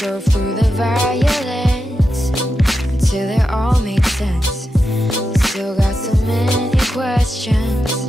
drove through the violence until it all made sense. Still got so many questions.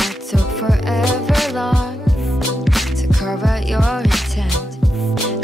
I took forever long to carve out your intent.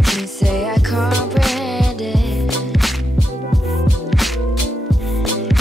Can't say I comprehend it.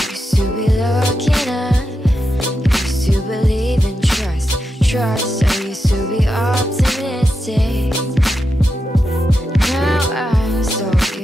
Used to be looking up, used to believe in trust, trust.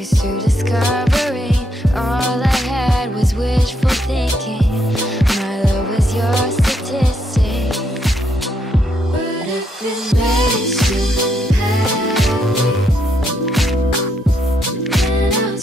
race to discovery. All I had was wishful thinking. My love was your statistic. If it you happy? I'll